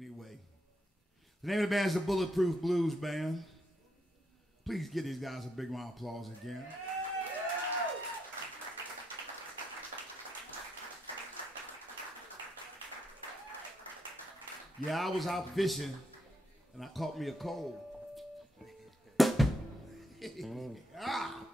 Anyway, the name of the band is the Bulletproof Blues Band. Please give these guys a big round of applause again. Yeah, I was out fishing and I caught me a cold. ah!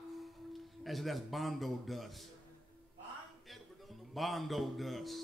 Actually, that's Bondo dust. Bondo dust.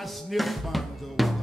I sniff bongo.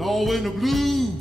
All in the blue.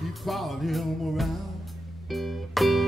he followed him around.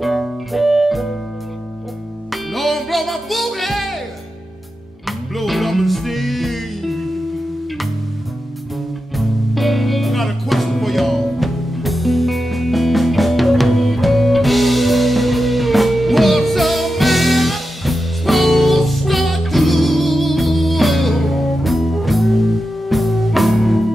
Don't blow my booty. Blow it up and steam.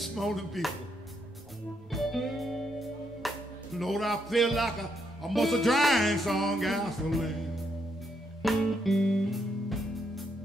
This morning, people. Lord, I feel like I, I must have drank some gasoline.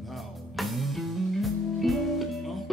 No. no.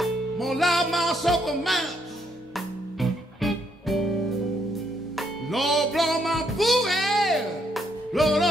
I'm gonna allow myself a match. Lord, blow my boo air. Lord,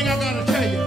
thing I gotta tell you.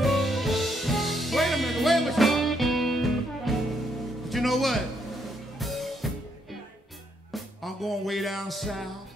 Wait a minute, wait a minute. But you know what? I'm going way down south.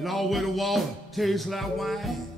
Lord, where the water tastes like wine.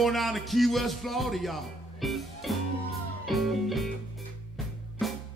Going down to Key West, Florida, y'all.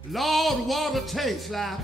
Lord, water tastes like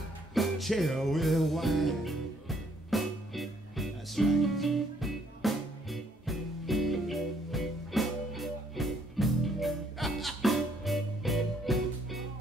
cherry wine. That's right.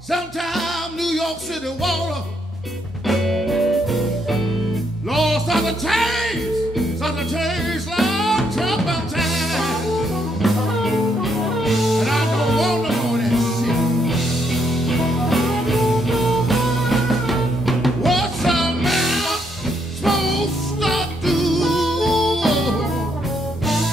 Sometimes New York City water, Lord, start to taste, start to taste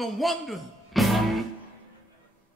been wondering,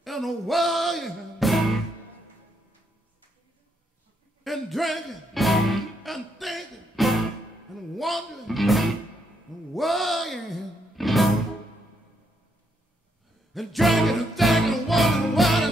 and worrying, and drinking and thinking and wondering and worrying and drinking and thinking and wondering why.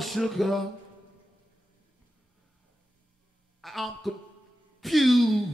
sugar. I'm confused.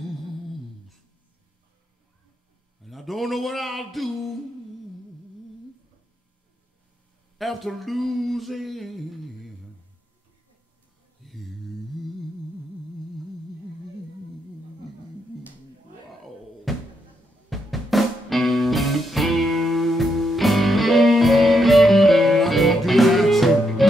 And I don't know what I'll do after losing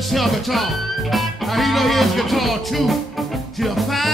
this here guitar. Now he know his guitar too. Till five.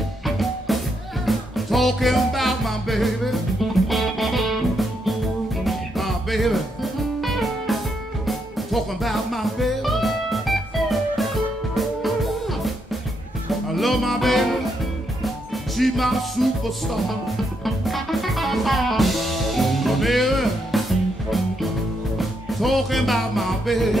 My baby.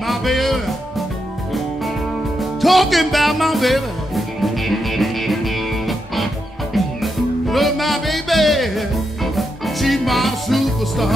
My baby. Talking about my baby. Love my baby. She's my superstar.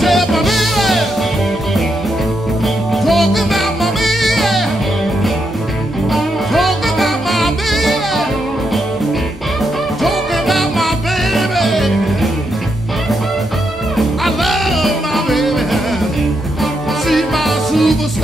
Tell my baby. Talking about my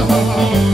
superstar.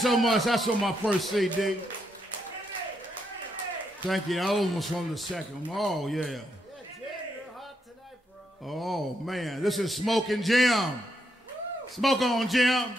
So much. That's on my first CD. Thank you. I almost on the second. Oh, yeah. Yeah, Jim, you're hot tonight, bro. Oh, man. This is Smoking Jim. Smoke on, Jim.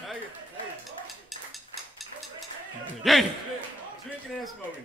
Yeah. Drinking and smoking.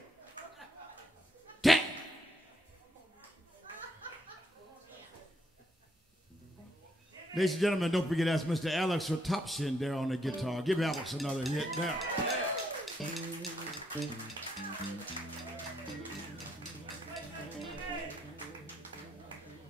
Ladies and gentlemen, don't forget that's Mr. Alex for Rastopchin there on the guitar. Give Alex another hit now.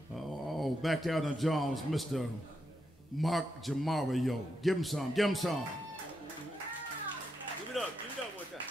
Oh, back there on the drums, Mr. Mark Giammario. Give him some. Give him some. Give it up. Give it up one time.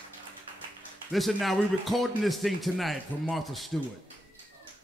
Listen now, we're recording this thing tonight for Martha Stewart.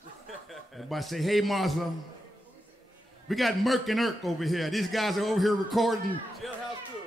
Everybody say, hey Martha. We got Merck and Irk over here. These guys are over here recording. Jailhouse Blues.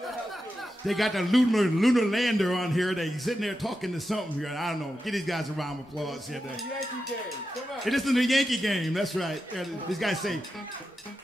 Jailhouse Blues. They got the lunar lunar lander on here. They sitting there talking to something here. I don't know. Give these guys a round of applause here. They- Yankee game. Come on. It isn't a Yankee game. That's right. These guys say,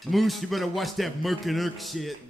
Moose, you better watch that Merck and Irk shit.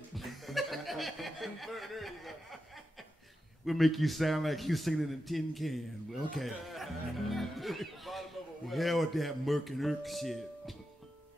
We'll make you sound like you singing in a tin can. Okay. Hell with that Merck and Irk shit.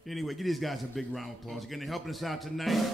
Anyway, give these guys a big round of applause. You're gonna helping us out tonight.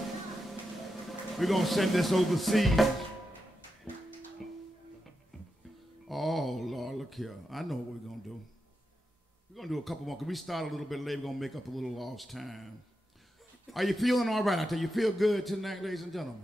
We're gonna send this overseas. Oh Lord, look here. I know what we're gonna do. We're gonna do a couple more. Cause we start a little bit late. We're gonna make up a little lost time. Are you feeling all right out there? You feel good tonight, ladies and gentlemen?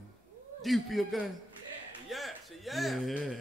Do you feel good? Yeah, say yeah. Yeah.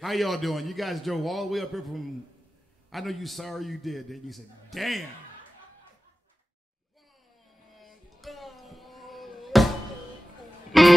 How y'all doing? You guys drove all the way up here from. I know you sorry you did. Then you said, "Damn."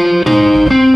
I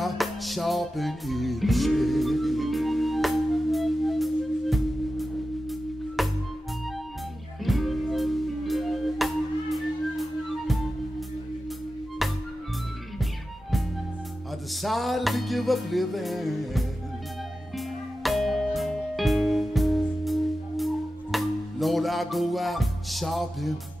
shopping in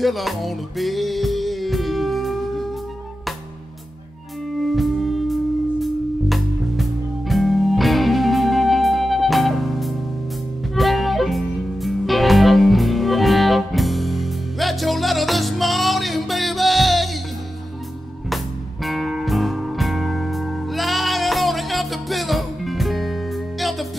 pillow on the bed.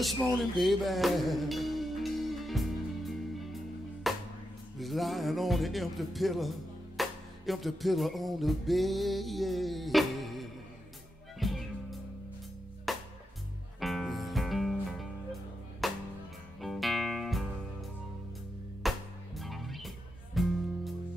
This morning, baby. Was lying on the empty pillow, empty pillow on the bed.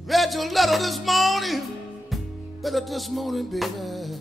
Read your letter this morning, letter this morning, baby.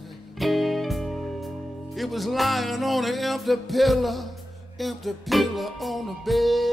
It was lying on an empty pillow, empty pillow on the bed.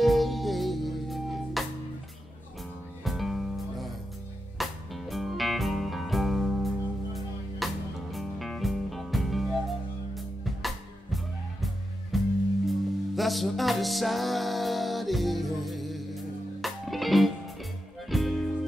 That's when I decided,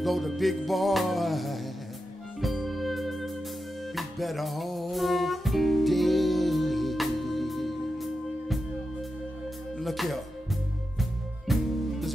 though the big boy be better off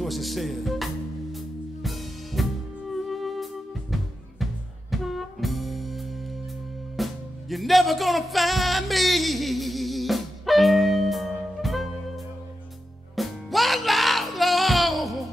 She said. You're never gonna find me. Why, Lord, Lord,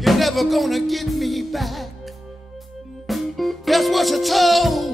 you're never gonna get me back. That's what you told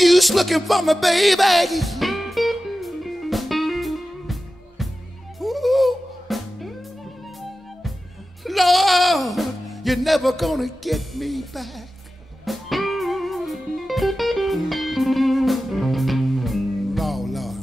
use looking for me, baby. Ooh. Lord, you're never gonna get me back. Lord, Lord.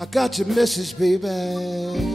I got your message, baby.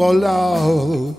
Well, Lord,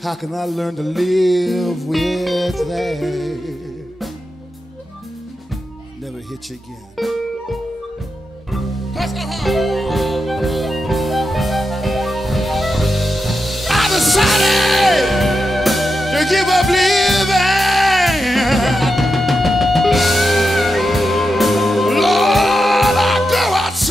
how can I learn to live with that? Never hit you again. Let's go home. I decided to give up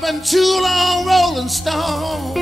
I've been too long rolling stone.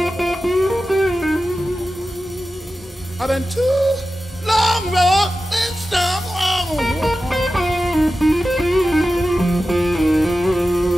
I've been too long rolling stone.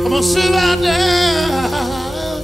I'm gonna sit down.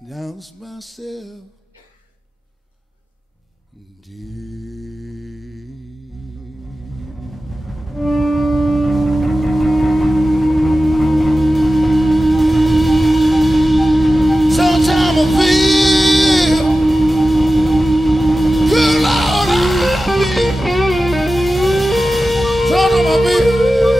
Pronounce myself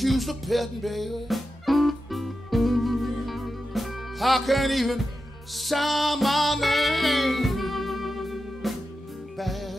accused of petting, baby. I can't even sound my name. Bad.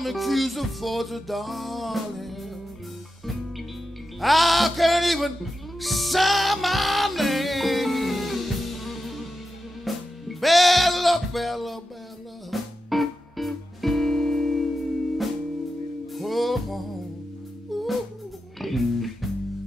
I'm accused of forgery, darling. I can't even sign my name. Bad luck, bad Bella, Bella, Bella. Oh, ooh,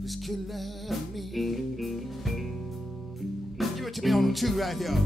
it's killing me. Give it to me on two right here.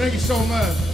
Thank you so much.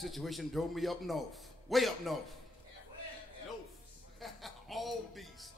That situation drove me up north, way up north. North. All beast.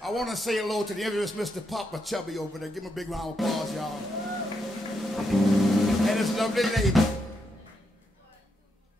I want to say hello to the interviewers, Mr. Popa Chubby over there. Give him a big round of applause, y'all. And this lovely lady.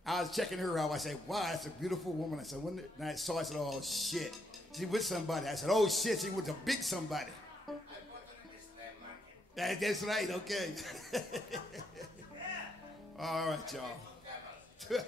I was checking her out. I said, wow, that's a beautiful woman. I said, when and I saw, I said, oh, shit. She with somebody. I said, oh, shit, she with a big somebody. That, that's right, okay. All right, y'all.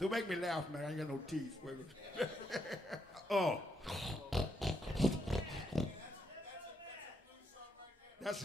Don't make me laugh, man. I ain't got no teeth. oh. That's.